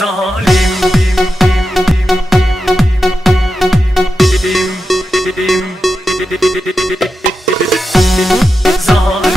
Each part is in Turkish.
zalim Zalim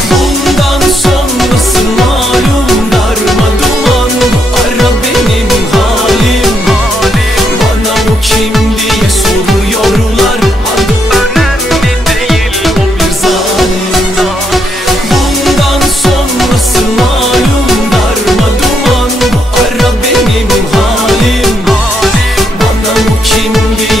Şimdi